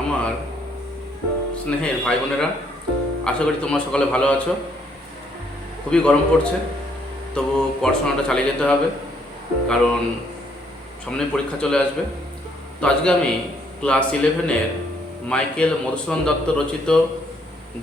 আমার স্নেহের ভাই বোনেরা আশা করি তোমরা সকালে ভালো আছো। খুবই গরম পড়ছে, তবু পড়াশোনাটা চালিয়ে যেতে হবে, কারণ সামনে পরীক্ষা চলে আসবে। তো আজকে আমি ক্লাস ইলেভেনের মাইকেল মধুসূদন দত্ত রচিত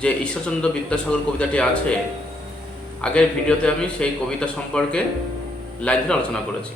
যে ঈশ্বরচন্দ্র বিদ্যাসাগর কবিতাটি আছে, আগের ভিডিওতে আমি সেই কবিতা সম্পর্কে লাইন ধরে আলোচনা করেছি।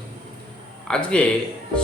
আজকে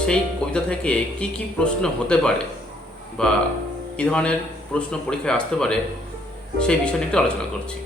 সেই কবিতা থেকে কি কি প্রশ্ন হতে পারে বা কী ধরনের প্রশ্ন পরীক্ষায় আসতে পারে, সেই বিষয় নিয়ে একটু আলোচনা করছি।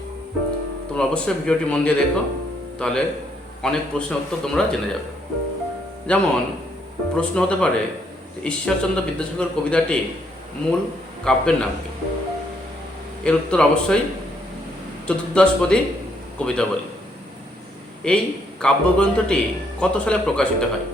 তোমরা অবশ্যই ভিডিওটি মন দিয়ে দেখো, তাহলে অনেক প্রশ্নের উত্তর তোমরা জেনে যাবে। যেমন, প্রশ্ন হতে পারে ঈশ্বরচন্দ্র বিদ্যাসাগর কবিতাটি মূল কাব্যের নাম কি? এর উত্তর অবশ্যই চতুর্দশপদী কবিতা বলি এই কাব্যগ্রন্থটি কত সালে প্রকাশিত হয়?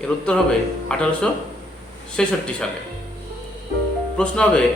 এর উত্তর হবে আঠারোশো ছেষট্টি সালে। প্রশ্ন হবে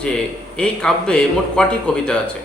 যে এই কাব্যে মোট কটি কবিতা আছে?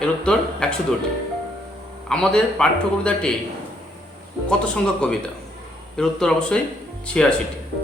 এর উত্তর একশো দুটি। আমাদের পাঠ্য কবিতাটি কত সংখ্যক কবিতা? এর উত্তর অবশ্যই ছিয়াশিটি।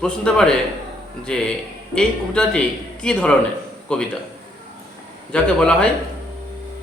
প্রশ্ন হতে পারে যে এই কবিতাটি কী ধরনের কবিতা? যাকে বলা হয়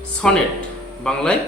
সনেট, বাংলায়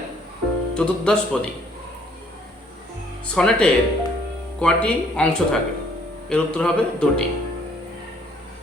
চতুর্দশপদী সনেটের কটি অংশ থাকে? এর উত্তর হবে দুটি।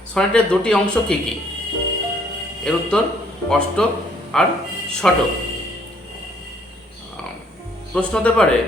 সনেটের দুটি অংশ কি কি? এর উত্তর অষ্টক আর ষটক। প্রশ্ন হতে পারে,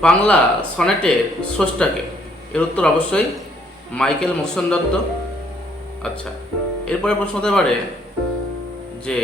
বাংলা সনেটের স্রষ্টাকে। এর উত্তর অবশ্যই মাইকেল মধুসূদন দত্ত। আচ্ছা এরপরে প্রশ্ন হতে পারে যে,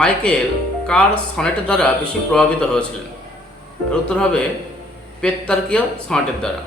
মাইকেল কার সনেটের দ্বারা বেশি প্রভাবিত হয়েছিলেন? এর উত্তর হবে পেত্তার্কীয় সনেটের দ্বারা।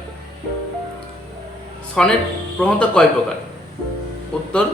সনেট প্রধানত কয় প্রকার? উত্তর,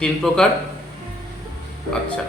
তিন প্রকার। আচ্ছা।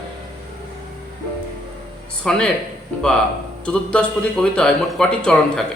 সনেট বা চতুর্দশপদী কবিতায় মোট কটি চরণ থাকে?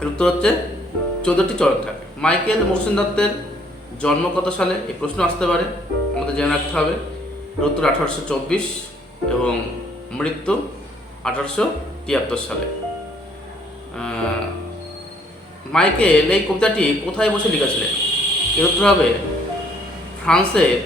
এর উত্তর হচ্ছে, চোদ্দটি চরণ থাকে। মাইকেল মহসিন দত্তের জন্ম কত সালে? এই প্রশ্ন আসতে পারে। আমাদের জেনে রাখতে হবে। উত্তর আঠারোশো চব্বিশ এবং মৃত্যু আঠারোশো তিয়াত্তর সালে। মাইকেল, এই কবিতাটি কোথায় বসে লিখেছিলেন? এর উত্তর হবে ফ্রান্সের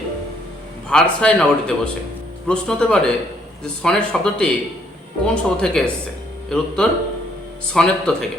ভারসাই নগরীতে বসে। প্রশ্ন হতে পারে যে সনেট শব্দটি কোন শব্দ থেকে এসছে? এর উত্তর সনেত্ব থেকে।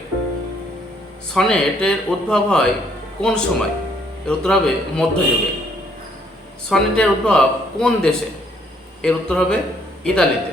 সনেটের উদ্ভব হয় কোন সময়? এর উত্তর হবে মধ্যযুগে। সনেটের উদ্ভব কোন দেশে? এর উত্তর হবে ইতালিতে।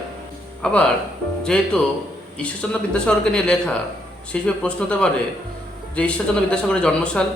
আবার যেহেতু ঈশ্বরচন্দ্র বিদ্যাসাগরকে নিয়ে লেখা সেই হিসেবে প্রশ্ন হতে পারে যে ঈশ্বরচন্দ্র বিদ্যাসাগরের জন্মসাল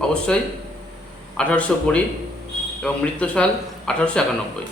অবশ্যই আঠারোশো কুড়ি এবং মৃত্যুসাল আঠারোশো একানব্বই।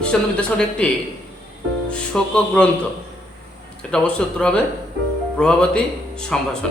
ঈশ্বরচন্দ্র বিদ্যাসাগর একটি শোক গ্রন্থ এটা অবশ্যই উত্তর হবে প্রভাবতী সম্ভাষণ।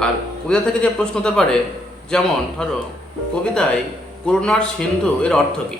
আর কবিতা থেকে যে প্রশ্ন হতে পারে, যেমন ধরো, কবিতায় করুণার সিন্ধু এর অর্থ কী?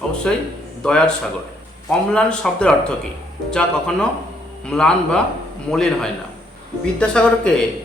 অবশ্যই দয়ার সাগর। অম্লান শব্দের অর্থ কী? যা কখনো ম্লান বা মলিন হয় না। বিদ্যাসাগরকে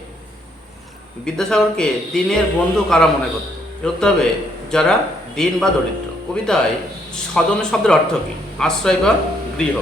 বিদ্যাসাগরকে দিনের বন্ধু কারা মনে করত? উত্তর হবে যারা দিন বা দরিদ্র। কবিতায় সদন শব্দের অর্থ কী? আশ্রয় বা গৃহ।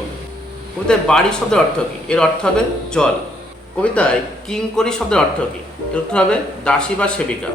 কবিতায় বাড়ি শব্দের অর্থ কী? এর অর্থ হবে জল। কবিতায় কিঙ্করি শব্দের অর্থ কী? এর উত্তর হবে দাসী বা সেবিকা।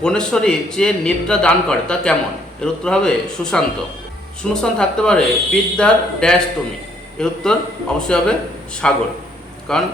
বনেশ্বরী যে নিদ্রা দান করে তা কেমন? এর উত্তর হবে সুশান্ত। শূন্যস্থান থাকতে পারে বিদ্যার ড্যাশ তুমি। এর উত্তর অবশ্যই হবে সাগর। কারণ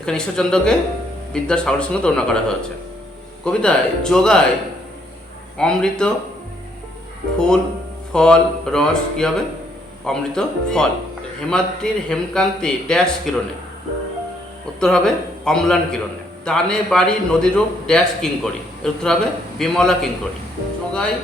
এখানে ঈশ্বরচন্দ্রকে বিদ্যার সাগরের সঙ্গে তুলনা করা হয়েছে। কবিতায় যোগায় অমৃত ফুল, ফল, রস, কী হবে? অমৃত ফল। হেমাদ্রির হেমকান্তি ড্যাশ কিরণে। উত্তর হবে অম্লান কিরণে। দানে বাড়ি নদীরূপ ড্যাশ কিঙ্করি। এর উত্তর হবে বিমলা কিঙ্করি। যোগায়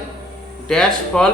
ড্যাশ ফল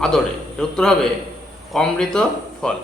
আদরে। এর উত্তর হবে অমৃত ফল।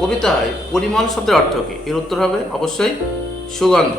কবিতায় পরিমল শব্দের অর্থ কী? এর উত্তর হবে অবশ্যই সুগন্ধ।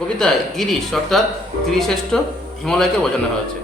কবিতায় গিরিশ অর্থাৎ গিরিশ্রেষ্ঠ হিমালয়কে বোঝানো হয়েছে।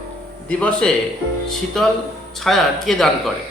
দিবসে শীতল ছায়া কে দান করে?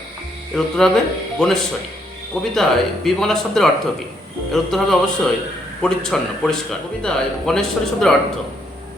এর উত্তর হবে বনেশ্বরী। কবিতায় বিমলা শব্দের অর্থ কী? এর উত্তর হবে অবশ্যই পরিচ্ছন্ন, পরিষ্কার। কবিতায় বনেশ্বরী শব্দের অর্থ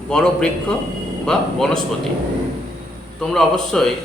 বড় বৃক্ষ বা বনস্পতি। তোমরা অবশ্যই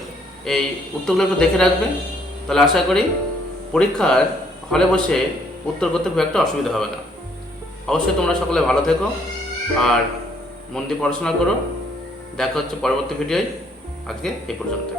এই উত্তরগুলো দেখে রাখবে। তাহলে আশা করি পরীক্ষার হলে বসে উত্তর করতে খুব একটা অসুবিধা হবে না। অবশ্যই তোমরা সকলে ভালো থেকো আর মন দিয়ে পড়াশোনা করো। দেখা হচ্ছে পরবর্তী ভিডিওয়। আজকে এই পর্যন্ত